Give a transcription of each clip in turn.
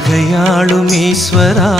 உலகையாளும் ஈஸ்வரா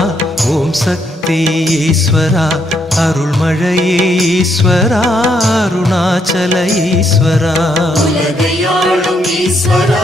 ஓம் சக்தி ஈஸ்வரா அருள்மழையே ஈஸ்வரா அருணாச்சல ஈஸ்வரா. உலகையாளும் ஈஸ்வரா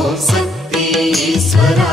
ஓம் சக்தி ஈஸ்வரா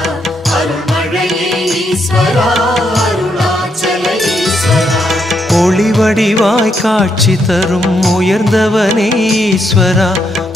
அருள்மழையே ஈஸ்வரா அருணாச்சல ஈஸ்வரா. ஒளிவடிவாய் காட்சி தரும் உயர்ந்தவனே ஈஸ்வரா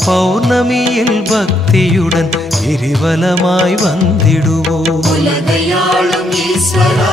பௌர்ணமியில் பக்தியுடன் கிரிவலமாய் வந்திடுவோம். உலகையாளும் ஈஸ்வரா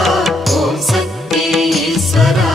ஓம் சக்தி ஈஸ்வரா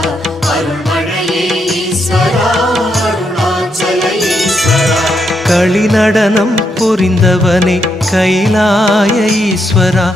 அருள்மழையே ஈஸ்வரா அருணாச்சல புரிந்தவனே கைலாய ஈஸ்வரா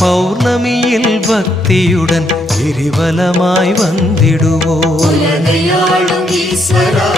பௌர்ணமியில் பக்தியுடன் கிரிவலமாய் வந்திடுவோம். உலகையாளும் ஈஸ்வரா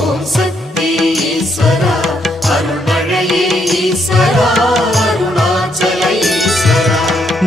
ஓம் சக்தி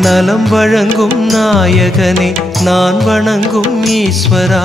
நலம் வழங்கும் நாயகனே நான் வணங்கும் ஈஸ்வரா.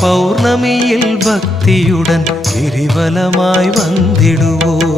பௌர்ணமியில் பக்தியுடன் கிரிவலமாய் வந்திடுவோம்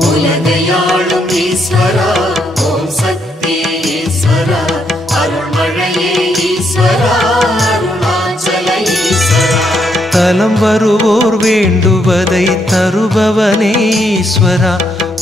தலம் வருவோர் வேண்டுவதை தருபவனே ஈஸ்வரா.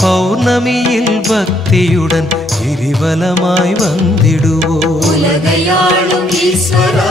பௌர்ணமியில் பக்தியுடன் கிரிவலமாய் வந்திடுவோம். உலகையாளும் ஈஸ்வரா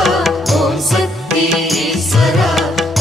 ஓம் சக்தி ஈஸ்வரா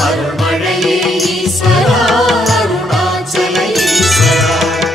அருள்மழையே ஈஸ்வரா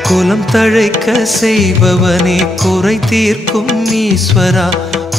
குலம் தழைக்க செய்பவனே குறை தீர்க்கும் ஈஸ்வரா.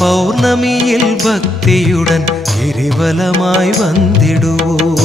பௌர்ணமியில் பக்தியுடன் கிரிவலமாய் வந்திடுவோம்.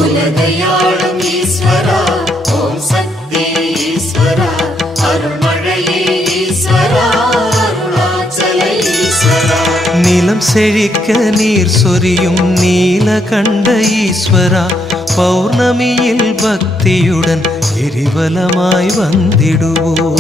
நீலம் செழிக்க நீர் சொரியும் நீல கண்ட ஈஸ்வரா பௌர்ணமியில் பக்தியுடன் எரிவலமாய் வந்திடுவோம்.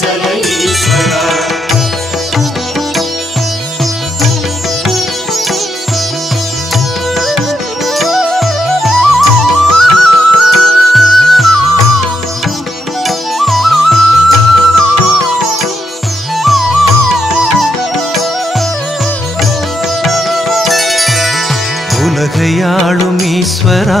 உலகையாளும் ஈஸ்வரா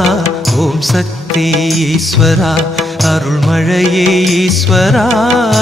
ஓம் சக்தி ஈஸ்வரா அருள்மழையே ஈஸ்வரா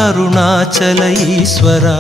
அருணாச்சல ஈஸ்வரா.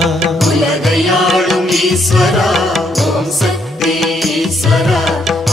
உலகையாளும் ஈஸ்வரா ஓம் சக்தி ஈஸ்வரா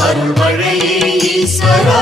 அருள்மழையே ஈஸ்வரா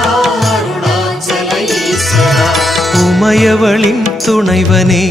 உமையவளின் துணைவனே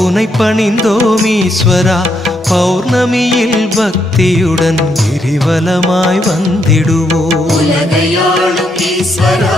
உனை பணிந்தோம் ஈஸ்வரா பௌர்ணமியில் பக்தியுடன் கிரிவலமாய் வந்திடுவோம். உலகையாளும் ஈஸ்வரா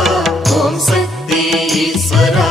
ஓம் சக்தி ஈஸ்வரா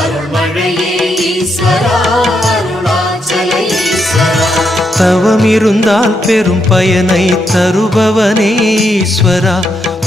அருள்மழையே ஈஸ்வரா அருணாச்சல ஈஸ்வரா. தவம் இருந்தால் பெரும் பயனை தருபவனே ஈஸ்வரா.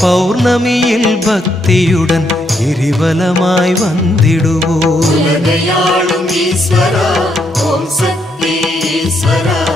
பௌர்ணமியில் பக்தியுடன் கிரிவலமாய் வந்திடுவோம். உலகையாளும் ஈஸ்வரா ஓம் சக்தி ஈஸ்வரா.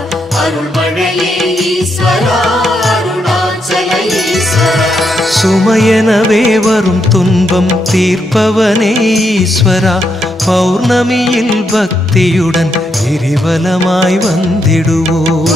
சுமையெனவே வரும் துன்பம் தீர்ப்பவனே ஈஸ்வரா. பௌர்ணமியில் பக்தியுடன் கிரிவலமாய் வந்திடுவோம்.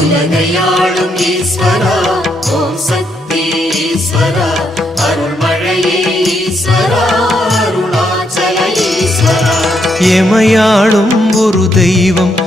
எமையாளும் ஒரு தெய்வம்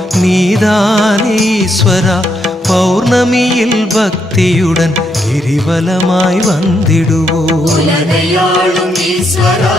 பக்தியுடன் கிரிவலமாய் வந்திடுவோம். உலகையாளும் ஈஸ்வரா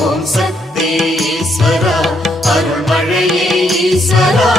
ஓம் சக்தி ஈஸ்வரா அருள்மழையே ஈஸ்வரா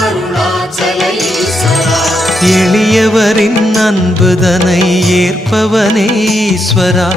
அருணாச்சல ஈஸ்வரா. எளியவரின் அன்புதனை ஏற்பவனே ஈஸ்வரா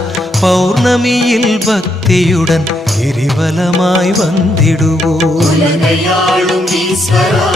பௌர்ணமியில் பக்தியுடன் கிரிவலமாய் வந்திடுவோம். உலகையாளும் ஈஸ்வரா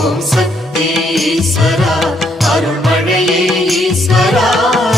ஓம் சக்தி ஈஸ்வரா அருள்மழையே ஈஸ்வரா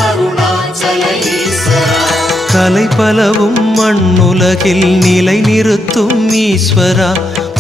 அருணாச்சல ஈஸ்வரா. கலை பலவும் மண்ணுலகில் நிலை நிறுத்தும் ஈஸ்வரா.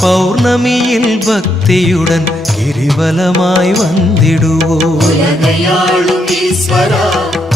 பௌர்ணமியில் பக்தியுடன் கிரிவலமாய் வந்திடுவோம். உலகையாளும் ஈஸ்வரா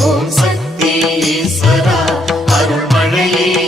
ஓம் சக்தி ஈஸ்வரா அருள்மழையே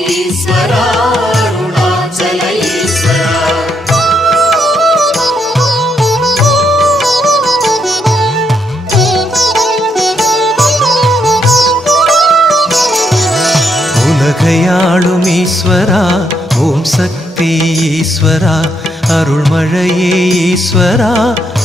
ஈஸ்வரா அருள்மழையே ஈஸ்வரா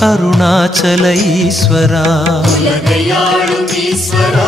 அருணாச்சல ஈஸ்வரா. உலகையாளும் ஈஸ்வரா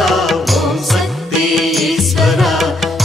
ஓம் சக்தி ஈஸ்வரா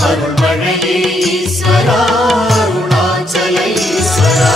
அருள்மழையே ஈஸ்வரா அருணாச்சல ஈஸ்வரா.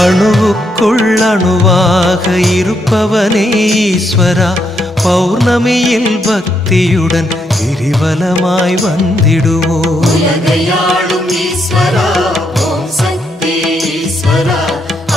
அணுவுக்குள் அணுவாக இருப்பவனே ஈஸ்வரா. பௌர்ணமியில் பக்தியுடன் கிரிவலமாய் வந்திடுவோம். ஈஸ்வரா ஈஸ்வரா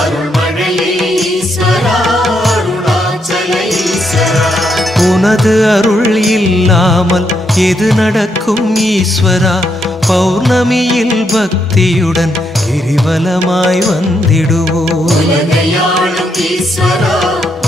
அருள்மழையே ஈஸ்வரா அருணாச்சல ஈஸ்வரா. உனது அருள் இல்லாமல் எது நடக்கும் ஈஸ்வரா? பௌர்ணமியில் பக்தியுடன் கிரிவலமாய் வந்திடுவோம். ஈஸ்வரா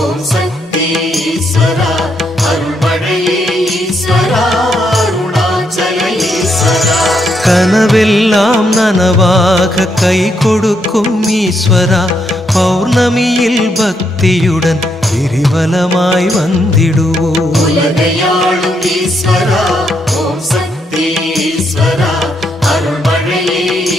ஓம் சக்தி ஈஸ்வரா. கனவெல்லாம் நனவாக கை கொடுக்கும் ஈஸ்வரா பௌர்ணமியில் பக்தியுடன் கிரிவலமாய் ஈஸ்வரா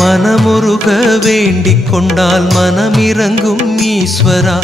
மனமுருக வேண்டிக் கொண்டால் மனமிறங்கும் ஈஸ்வரா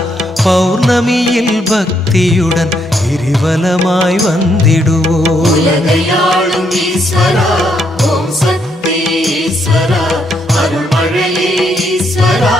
பௌர்ணமியில் பக்தியுடன் கிரிவலமாய் வந்திடுவோம் உலகையாளும் ஈஸ்வரா ஓம் சக்தி ஈஸ்வரா அருள்மழையே ஈஸ்வரா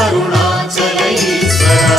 அருணாச்சல ஈஸ்வரா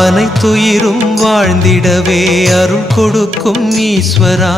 அனைத்துயிரும் வாழ்ந்திடவே அருள் கொடுக்கும் ஈஸ்வரா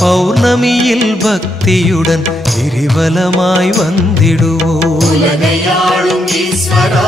பௌர்ணமியில் பக்தியுடன் கிரிவலமாய் வந்திடுவோம் உலகையாளும் ஈஸ்வரா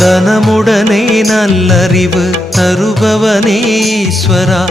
தனமுடனே நல்லறிவு தருபவனே ஈஸ்வரா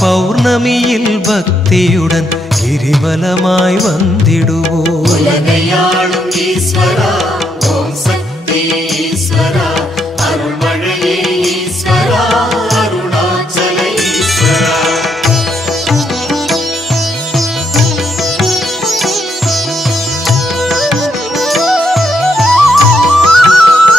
பௌர்ணமியில் பக்தியுடன் கிரிவலமாய் வந்திடுவோம்.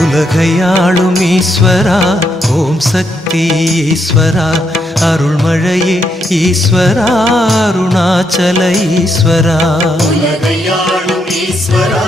உலகையாளும் ஈஸ்வரா ஓம் சக்தி ஈஸ்வரா அருள்மழையே ஈஸ்வரா அருணாச்சல ஈஸ்வரா. உலகையாளும் ஈஸ்வரா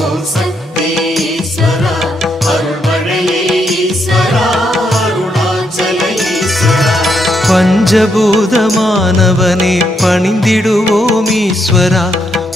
ஓம் சக்தி ஈஸ்வரா அருள்மழையே ஈஸ்வரா அருணாச்சல ஈஸ்வரா. பஞ்சபூதமானவனே பணிந்திடுவோம் ஈஸ்வரா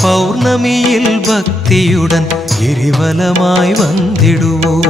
பௌர்ணமியில் பக்தியுடன் கிரிவலமாய் வந்திடுவோம்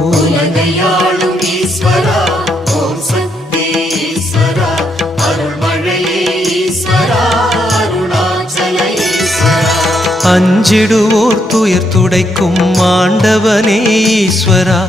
அஞ்சிடுவோர் துயர் துடைக்கும் ஆண்டவனே ஈஸ்வரா.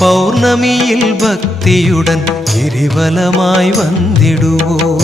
பௌர்ணமியில் பக்தியுடன் கிரிவலமாய் வந்திடுவோம்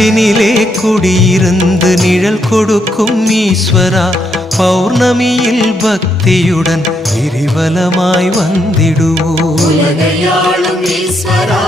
நெஞ்சினிலே குடியிருந்து நிழல் கொடுக்கும் ஈஸ்வரா பௌர்ணமியில் பக்தியுடன் கிரிவலமாய் வந்திடுவோம். ஈஸ்வரா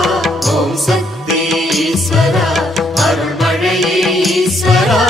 ஓம் சக்தி அருள்மழையே ஈஸ்வரா.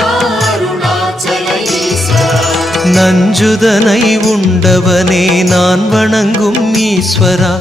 நஞ்சுதனை உண்டவனே நான் வணங்கும் ஈஸ்வரா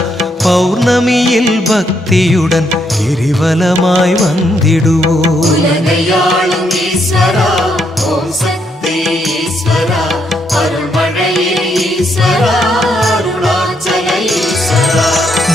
பௌர்ணமியில் பக்தியுடன் கிரிவலமாய் வந்திடுவோம்.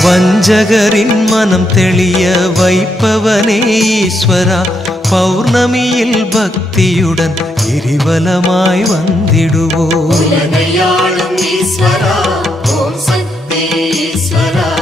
வஞ்சகரின் மனம் தெளிய வைப்பவனே ஈஸ்வரா பௌர்ணமியில் பக்தியுடன் கிரிவலமாய் வந்திடுவோம். ஈஸ்வரா ஓம் சக்தி ஈஸ்வரா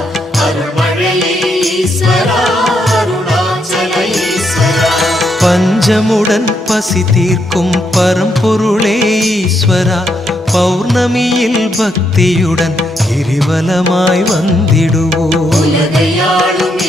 பஞ்சமுடன் பசி தீர்க்கும் பரம்பொருளே ஈஸ்வரா. பௌர்ணமியில் பக்தியுடன் கிரிவலமாய் வந்திடுவோம்.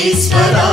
ஈஸ்வரா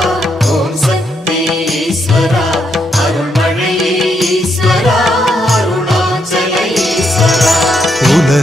ஓம் சக்தி ஈஸ்வரா.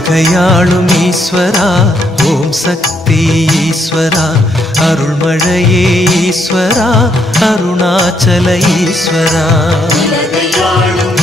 உலகையாளும் ஈஸ்வரா. ஓம் சக்தி ஈஸ்வரா. அருள்மழையே ஈஸ்வரா. அருணாச்சல ஈஸ்வரா. உலகையாளும்